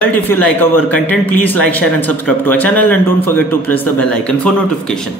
If you like our content, please like, share, and subscribe to our channel, and don't forget to press the bell icon for notification.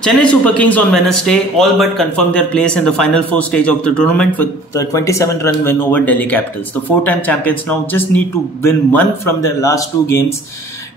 Chennai Super Kings on Wednesday all but confirmed their place in the final four stage of the tournament with the 27 run win over Delhi Capitals. The four time champions now just need to win one from their last two games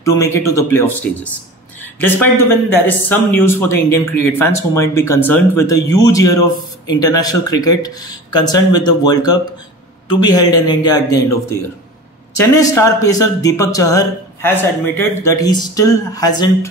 to make it to the playoff stages. Despite the win, there is some news for the Indian cricket fans who might be concerned with a huge year of international cricket, concerned with the World Cup to be held in India at the end of the year. Chennai star pacer Deepak Chahar has admitted that he still hasn't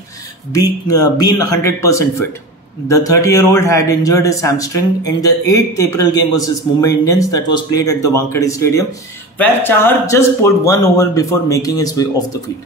be, uh, been 100% fit. The 30 year old had injured his hamstring in the 8th April game versus Mumbai Indians that was played at the Wankhede Stadium, where Chahar just pulled one over before making his way off the field.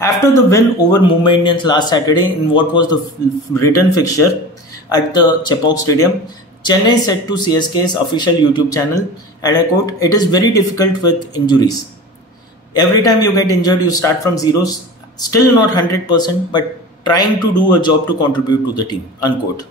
After the win over Mumbai Indians last Saturday in what was the written fixture at the Chepauk Stadium, Chennai said to CSK's official YouTube channel, and I quote, It is very difficult with injuries every time you get injured you start from zeros still not 100% but trying to do a job to contribute to the team unquote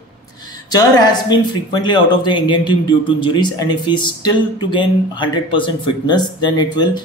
Chahar has been frequently out of the Indian team due to injuries and if he's still to gain 100% fitness then it will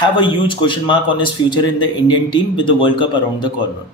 have a huge question mark on his future in the Indian team with the World Cup around the corner.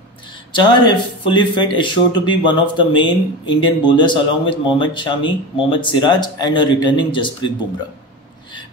Chahar, if fully fit, is sure to be one of the main Indian bowlers along with Mohammad Shami, Mohammad Siraj and a returning Jasprit Bumrah.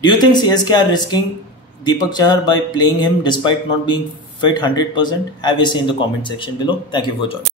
Do you think CSK are risking Deepak Chahar by playing him despite not being fit 100%? Have you seen the comment section below? Thank you for joining.